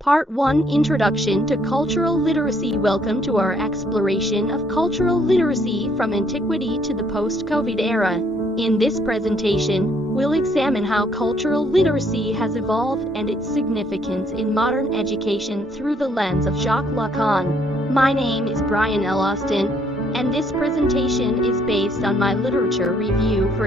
Part 1 Introduction to Cultural Literacy Welcome to our exploration of cultural literacy from antiquity to the post COVID era. In this presentation, we'll examine how cultural literacy has evolved and its significance in modern education through the lens of Jacques Lacan. My name is Brian L. Ostyn, and this presentation is based on my literature review for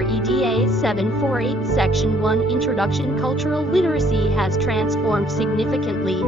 EDA 748 Section 1 Introduction Cultural Literacy has transformed significantly,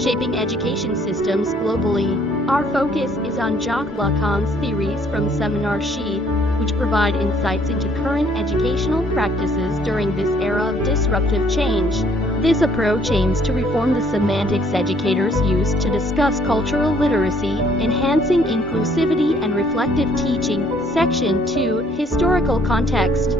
shaping education systems globally. Our focus is on Jacques Lacan's theories from Seminar Sheet, which provide insights into current educational practices during this era of disruptive change. This approach aims to reform the semantics educators use to discuss cultural literacy, enhancing inclusivity and reflective teaching. Section 2 Historical Context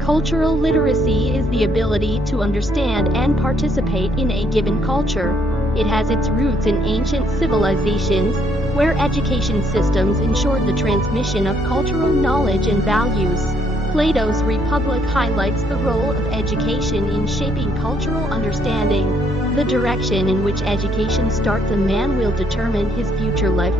Cultural literacy is the ability to understand and participate in a given culture. It has its roots in ancient civilizations, where education systems ensured the transmission of cultural knowledge and values. Plato's Republic highlights the role of education in shaping cultural understanding. The direction in which education starts a man will determine his future life.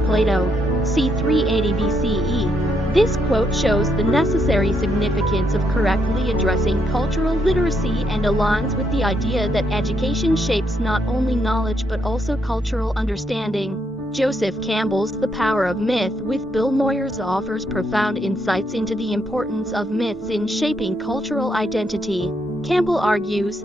Plato, c. 380 BCE. This quote shows the necessary significance of correctly addressing cultural literacy and aligns with the idea that education shapes not only knowledge but also cultural understanding. Joseph Campbell's The Power of Myth with Bill Moyers offers profound insights into the importance of myths in shaping cultural identity. Campbell argues,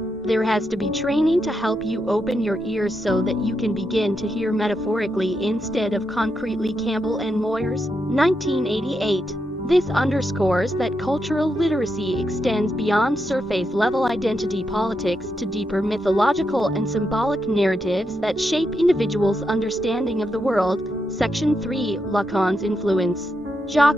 there has to be training to help you open your ears so that you can begin to hear metaphorically instead of concretely. Campbell and Moyers, 1988. This underscores that cultural literacy extends beyond surface level identity politics to deeper mythological and symbolic narratives that shape individuals' understanding of the world. Section 3 Lacan's Influence Jacques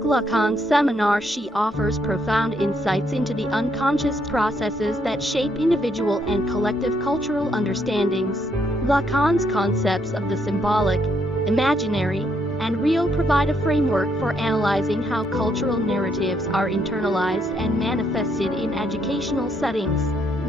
Lacan's Seminar she offers profound insights into the unconscious processes that shape individual and collective cultural understandings. Lacan's concepts of the symbolic, imaginary, and real provide a framework for analyzing how cultural narratives are internalized and manifested in educational settings.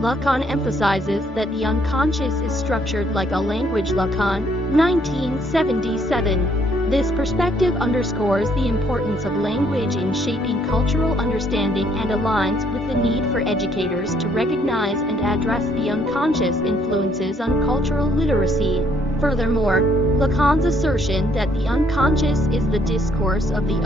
Lacan emphasizes that the unconscious is structured like a language. Lacan, 1977. This perspective underscores the importance of language in shaping cultural understanding and aligns with the need for educators to recognize and address the unconscious influences on cultural literacy. Furthermore, Lacan's assertion that the unconscious is the discourse of the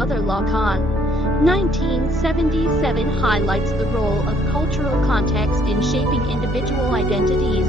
other Lacan, 1977 highlights the role of cultural context in shaping individual identities.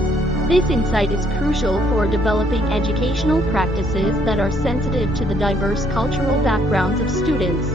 This insight is crucial for developing educational practices that are sensitive to the diverse cultural backgrounds of students.